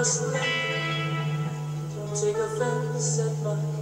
must take offense at my